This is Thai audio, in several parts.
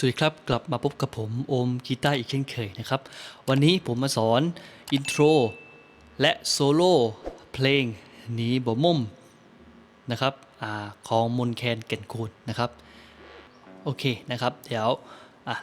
สวัสดีครับ กลับมาพบกับผมโอมกีตาร์อีกเช่นเคยนะครับ วันนี้ผมมาสอนอินโทรและโซโล่เพลงหนีบ่มุมนะครับอของมนแคนเก่นคูณนะครับ โอเคนะครับ เดี๋ยว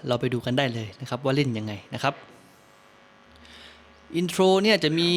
เราไปดูกันได้เลยนะครับว่าเล่นยังไงนะครับอินโทรเนี่ยจะมี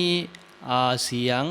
เสียง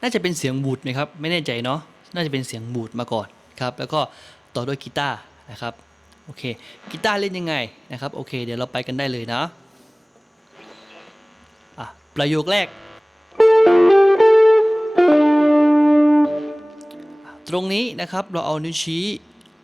น่าจะเป็นเสียงบูดไหมครับ ไม่แน่ใจเนาะน่าจะเป็นเสียงบูดมาก่อนครับแล้วก็ต่อด้วยกีตาร์ นะครับโอเคกีตาร์เล่นยังไงนะครับโอเค เดี๋ยวเราไปกันได้เลยนะอะประโยคแรก ตรงนี้นะครับเราเอานิ้วชี้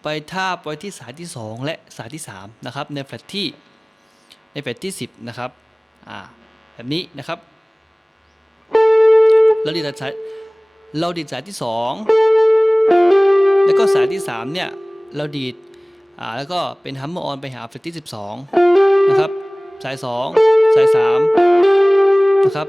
ไปทาบไว้ที่สายที่ 2 และสายที่3นะครับในแฟลตที่ในแฟลตที่ 10นะครับอ่าแบบนี้นะครับเราดีดสายเราดีดสายที่ 2 แล้วก็สายที่3เนี่ยเราดีด อ่าแล้วก็เป็นฮัมเมอร์ออนไปหาแฟลตที่ 12 นะครับ สาย 2 สาย 3 นะครับ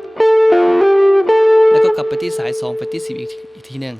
แล้วก็กลับไปที่สาย2แฟลตที่ 10 อีกอีกทีหนึ่ง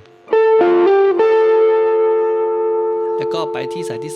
แล้วก็ไปที่สายที่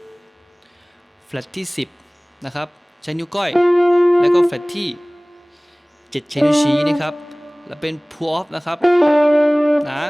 3 แฟลตที่ 10 นะครับ ใช้นิ้วก้อย แล้วก็แฟลตที่ 7 ใช้นิ้วชี้นะครับ แล้วเป็น pull off นะครับ นะ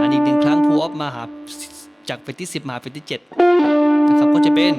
อันอีกหนึ่งครั้ง pull off มาหา จากแฟลตที่ 10 มาหาแฟลตที่7นะครับก็จะเป็น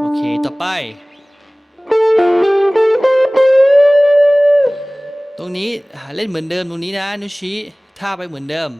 โอเค ต่อไป ตรงนี้เล่นเหมือนเดิมตรงนี้นะนิ้วชี้ท่าไปเหมือนเดิม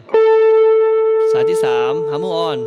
สายที่3ฮัมเมออน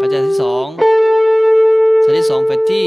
ปัจจัยที่ 2 สายที่ 2 เฟสที่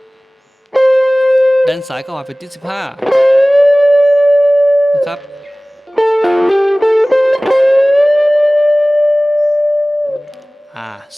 13 ด้านซ้ายก็หาเฟสที่ 15 นะครับ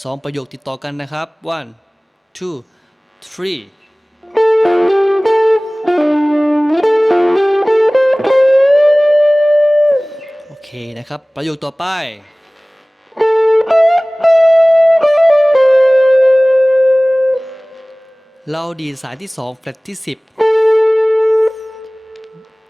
สองประโยคติดต่อกันนะครับ one two three โอเคนะครับ ประโยคต่อไป เราดีดสายที่ 2 แฟลตที่ 10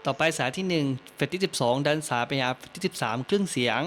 ต่อไปสายที่ 1 แฟลตที่ 12 ดันสายไปหาแฟลตที่ 13เครื่องเสียง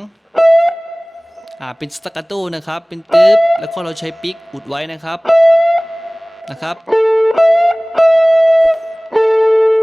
อ่าเป็นสตากาโตนะครับ เป็นตึ๊บแล้วก็เราใช้ปิกอุดไว้นะครับนะครับ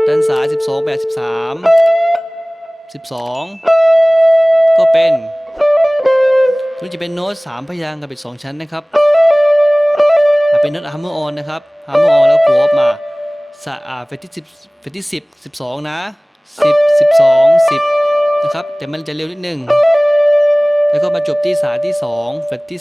ดันสาย12แบบ13 12 ก็เป็นตันี้จะเป็นโน้ต3พยางค์กับเป็น2ชั้นนะครับอ่าเป็นโน้ตฮัมเมอร์ออนนะครับฮัมเมอร์ออนแล้วผัวออกมาสะอ่าเฟสที่10เฟสที่10 12 นะ 10 12 10 นะครับ แต่มันจะเร็วนิดนึง แล้วก็มาจบที่สายที่2เฟสที่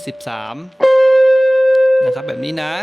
13 นะครับแบบนี้นะ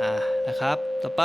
อ่า นะครับ ต่อไป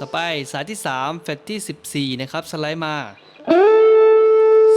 ต่อไปสายที่3เฟสที่ 14 นะครับ สไลด์มา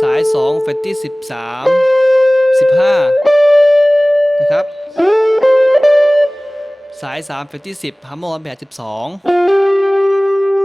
สาย2เฟสที่ 13 15 นะครับ สาย3เฟสที่ 10ฮัมมอนแบบ12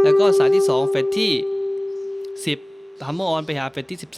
แล้วก็สายที่ 2 เฟสที่ 10ฮัมมอนไปหาเฟสที่ 13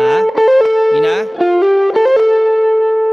นะนี่นะ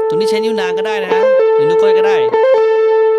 ตรงนี้ใช้นิ้วนางก็ได้นะฮะหรือนิ้วก้อยก็ได้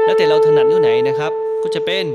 แล้วแต่เราถนัดนิ้วไหนนะครับ ก็จะเป็น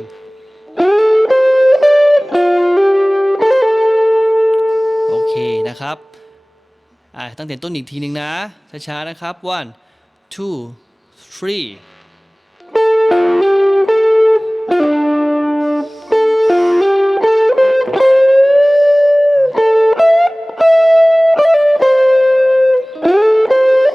โอเคนะครับอ่าตั้งแต่ต้นอีกทีหนึ่งนะช้าๆนะครับ one two three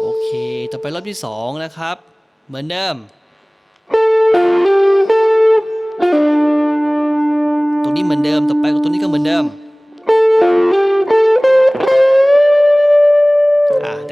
โอเคต่อไปรอบที่สองนะครับ เหมือนเดิม ตรงนี้เหมือนเดิม ต่อไปตรงนี้ก็เหมือนเดิม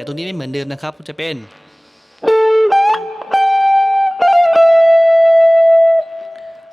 แต่ตรงนี้ไม่เหมือนเดิมนะครับ จะเป็น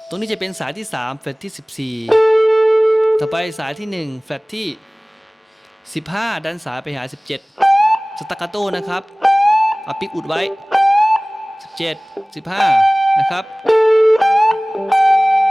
ตรงนี้จะเป็นสายที่ 3 แฟลตที่ 14 ต่อไปสายที่ 1 แฟลตที่ 15 ดันสายไปหา 17 สตากาโตนะครับ เอาปิกอุดไว้ 17 15 นะครับ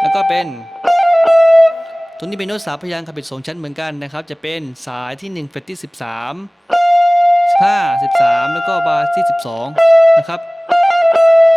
แล้วก็เป็น ตรงนี้เป็นโน้ตสามพยางค์ขับเป็นสองชั้นเหมือนกันนะครับ จะเป็นสายที่1เฟรตที่ 13 15 13 แล้วก็บาร์ที่ 12 นะครับ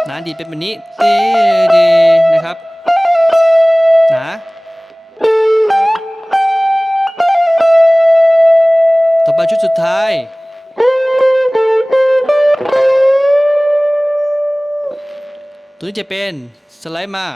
นะดีดเป็นแบบนี้เดเดนะครับนะต่อไปชุดสุดท้ายตัวนี้จะเป็นสไลด์มา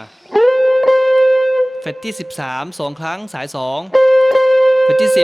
เฟตที่ 13 2 ครั้งสาย 2 เฟตที่ 10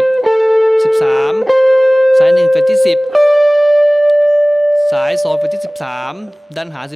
13 สาย 1 เฟตที่ 10 สาย2เฟรตที่ 13 ดันหา 15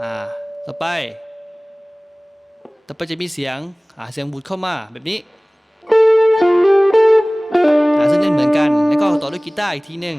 อ่า ต่อไป ต่อไปจะมีเสียง อ่า เสียงบูดเข้ามาแบบนี้ อ่า ซึ่งเล่นเหมือนกัน แล้วก็ต่อด้วยกีตาร์อีกทีหนึ่ง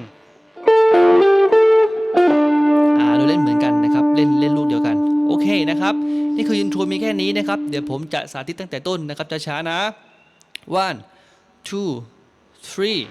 อ่าเราเล่นเหมือนกันนะครับ เล่นเล่นลูกเดียวกัน โอเคนะครับ นี่คืออินโทรมีแค่นี้นะครับ เดี๋ยวผมจะสาธิตตั้งแต่ต้นนะครับ จะช้านะ one two three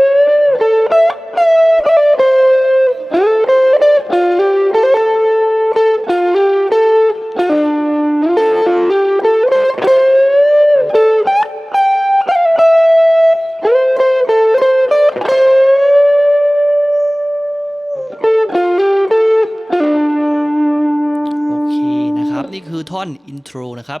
อท่อนอินโทรนะครับ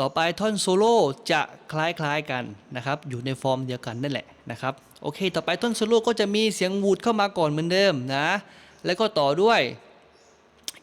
ต่อไปท่อนโซโล่จะคล้ายๆกันนะครับ อยู่ในฟอร์มเดียวกันนั่นแหละนะครับ โอเค ต่อไปท่อนโซโล่ก็จะมีเสียงวูดเข้ามาก่อนเหมือนเดิมนะ แล้วก็ต่อด้วย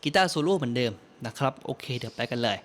กีตาร์โซโล่เหมือนเดิมนะครับ โอเค เดี๋ยวไปกันเลย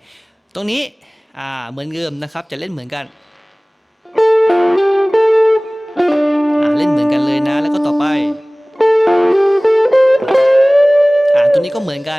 ตรงนี้ อ่า เหมือนเดิมนะครับ จะเล่นเหมือนกัน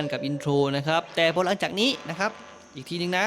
นี้ก็เหมือนกันกับอินโทรนะครับ แต่พอหลังจากนี้นะครับ อีกทีนึงนะ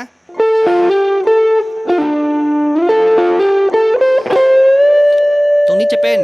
ตรงนี้จะเป็น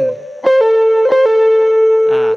อ่า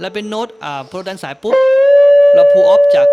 แล้วเป็นโน้ตอ่าพอดันสายปุ๊บ เราพูออฟจาก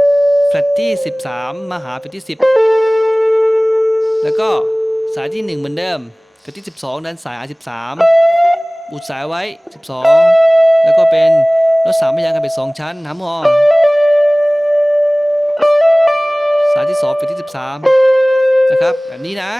แฟลตที่ 13 มาหาแฟลตที่ 10 แล้วก็สายที่ 1 เหมือนเดิมแฟลตที่ 12 ดันสาย R13 อุดสายไว้ 12 แล้วก็เป็นโน้ตสามพยางค์กันเป็น 2 ชั้นหามอายที่2เป็นที่ 13 นะครับ แบบนี้นะ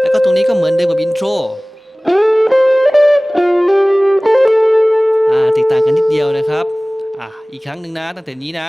แล้วก็ตรงนี้ก็เหมือนเดิมกับอินโทรอ่าแตกต่างกันนิดเดียวนะครับ อะ อีกครั้งหนึ่งนะ ตั้งแต่นี้นะ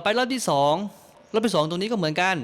อไปรอบที่สองรอบที่สองตรงนี้ก็เหมือนกัน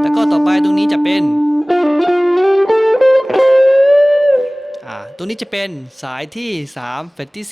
แล้วก็ต่อไปตรงนี้จะเป็นอ่าตรงนี้จะเป็นสายที่3เฟรตที่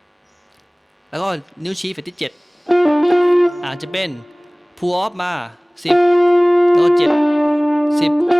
10 แล้วก็นิ้วชี้เฟรตที่ 7อ่าจะเป็นพูออฟมา 10 แล้วก็7 10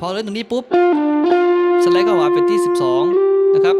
พอเล่นตรงนี้ปุ๊บสไลด์ก็มาเป็นที่ 12 นะครับ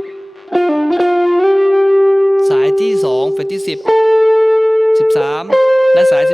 สายที่ 2เป็นที่ 10 13 และสาย 15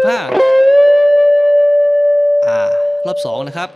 อ่า รอบ 2 นะครับ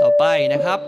ต่อไปนะครับ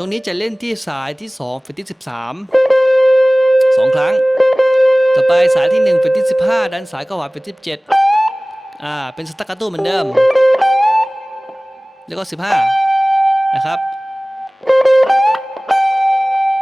ตรงนี้จะเล่นที่สายที่2เป็นที่ 13 2 ครั้ง ต่อไปสายที่1เป็นที่ 15 ดันสายก็หวานเป็นที่17อ่าเป็นสตาร์กาโตเหมือนเดิม แล้วก็ 15 นะครับ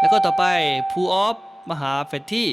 แล้วก็ต่อไปพูออฟมหาเฟตที่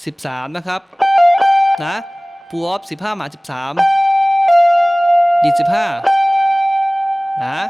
13 นะครับ นะพูออฟ15มา13 ดีด15 นะ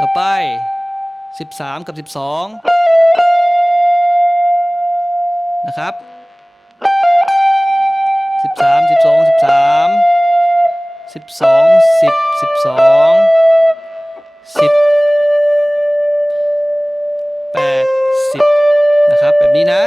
ต่อไป 13 กับ 12 นะครับ 13 12 13 12 10 12 10 8 10 นะครับ แบบนี้นะ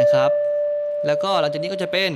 นะครับ แล้วก็หลังจากนี้ก็จะเป็น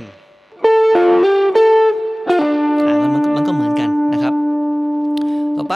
มันมันก็เหมือนกันนะครับ ต่อไป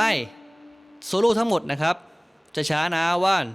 โซโล่ทั้งหมดนะครับ จะช้านะ one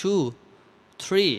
two three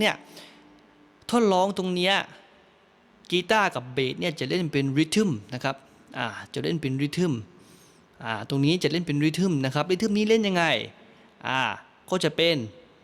เป็นท่อนร้องเนี่ยท่อนร้องตรงเนี้ยกีตาร์กับเบสเนี่ยจะเล่นเป็นริทึมนะครับอ่าจะเล่นเป็นริทึมอ่าตรงนี้จะเล่นเป็นริทึมนะครับริทึมนี้เล่นยังไงอ่าก็จะเป็น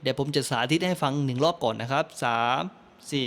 เดี๋ยวผมจะสาธิตให้ฟังหนึ่งรอบก่อนนะครับสามสี่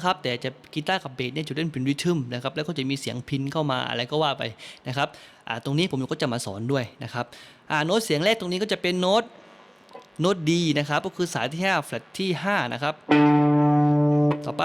นะครับ แต่จะกีตาร์กับเบสเนี่ยจะเล่นเป็นริทึมนะครับ แล้วก็จะมีเสียงพินเข้ามาอะไรก็ว่าไปนะครับอ่าตรงนี้ผมก็จะมาสอนด้วยนะครับอ่าโน้ตเสียงแรกตรงนี้ก็จะเป็นโน้ตโน้ตดีนะครับ ก็คือสายที่5แฟลตที่ 5 นะครับ ต่อไป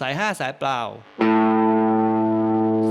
สาย 5 สายเปล่า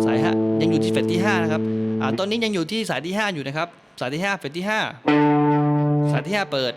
สาย5ยังอยู่ที่แฟลตที่ 5 นะครับอ่าตอนนี้ยังอยู่ที่สายที่ 5 อยู่นะครับ สายที่ 5 แฟลตที่ 5 สายที่ 5 เปิด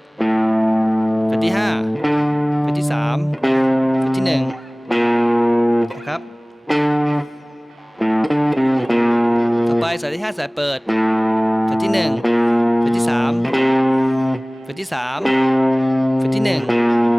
แฟลตที่ 5 แฟลตที่สามแฟลตที่หนึ่ง ครับ ต่อไปสายที่ห้าสายเปิดแฟลตที่หนึ่งแฟลตที่สามแฟลตที่สามแฟลตที่หนึ่ง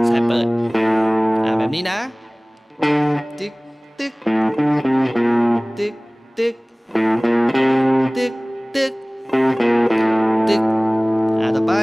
สายเปิด อ่าแบบนี้นะ ตึกตึกตึกตึกตึกตึกตึกอ่าต่อไป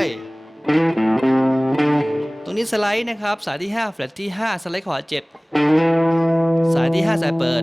ตรงนี้สไลด์นะครับ สายที่5แฟลตที่ 5 สไลด์ขวา7 สายที่ 5 สายเปิด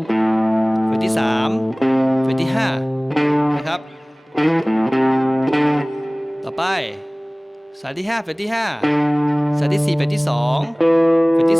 แฟลตที่3แฟลตที่5นะครับ ต่อไป สายที่5แฟลตที่ 5 สายที่4แฟลตที่2แฟลตที่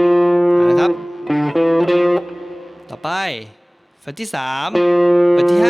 3นะครับ ต่อไปแฟลตที่3แฟลตที่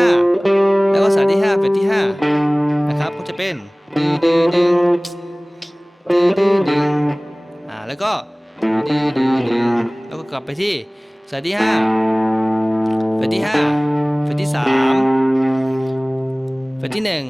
5 แล้วก็สายที่5แฟลตที่ 5 นะครับ ก็จะเป็นดึงดึงดึงดื้อดื้อดื้ออ่าแล้วก็ดื้อดื้อดื้อแล้ว กลับไปที่สายที่ห้าเฟสที่ห้าเฟสที่สามเฟสที่หนึ่ง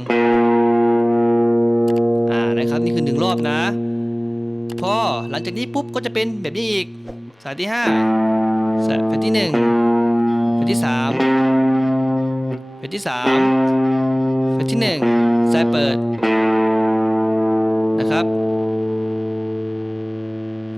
อ่านะครับนี่คือหนึ่งรอบนะ พอหลังจากนี้ปุ๊บก็จะเป็นแบบนี้อีกสายที่ห้าสายเฟสที่หนึ่งเฟสที่สามเฟสที่สามเฟสที่หนึ่งสายเปิดนะครับ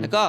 แล้วก็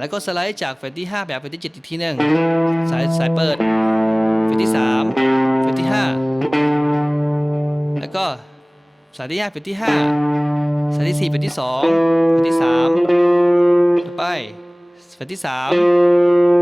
แล้วก็สไลด์จากเฟสที่ 5 แบบเฟสที่ 7 อีกทีหนึ่งสายสายเปิดเฟสที่ 3 เฟสที่ 5 แล้วก็สายที่ 5 เฟสที่ 5 สายที่ 4 เฟสที่ 2 เฟสที่ 3 ต่อไปเฟสที่ 3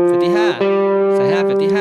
เฟสที่ 5 สาย 5 เฟสที่ 5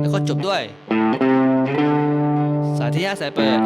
แล้วก็จบด้วย สายที่ 5 สายเปิด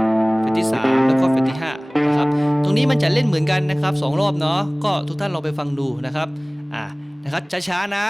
ฟสที่ 3 แล้วก็เฟสที่5นะครับตรงนี้มันจะเล่นเหมือนกันนะครับสองรอบเนาะก็ทุกท่านลองไปฟังดูนะครับอ่านะครับช้าๆนะ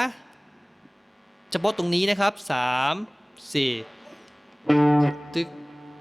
เฉพาะตรงนี้นะครับ 3 4 ตึก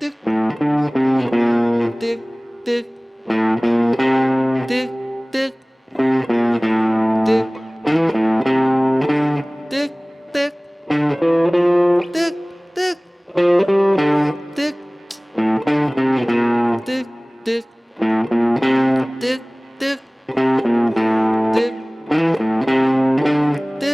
ตึกตึกตึกตึกตึก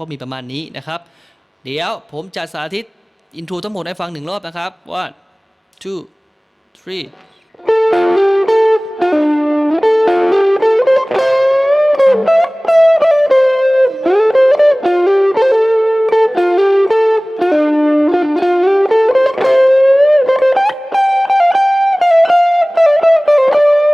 เพราะมีประมาณนี้นะครับ เดี๋ยวผมจะสาธิตอินโทรทั้งหมดให้ฟังหนึ่งรอบนะครับ one two three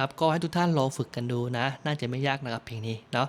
นะครับ ก็ให้ทุกท่านลองฝึกกันดูนะ น่าจะไม่ยากนะครับเพลงนี้เนาะ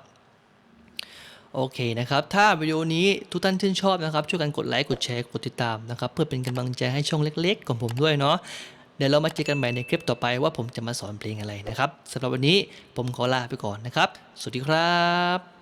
โอเคนะครับ ถ้าวิดีโอนี้ทุกท่านชื่นชอบนะครับ ช่วยกันกดไลค์ กดแชร์ กดติดตามนะครับ เพื่อเป็นกำลังใจให้ช่องเล็ก ๆ ของผมด้วยเนาะ เดี๋ยวเรามาเจอกันใหม่ในคลิปต่อไปว่าผมจะมาสอนเพลงอะไรนะครับสำหรับวันนี้ผมขอลาไปก่อนนะครับ สวัสดีครับ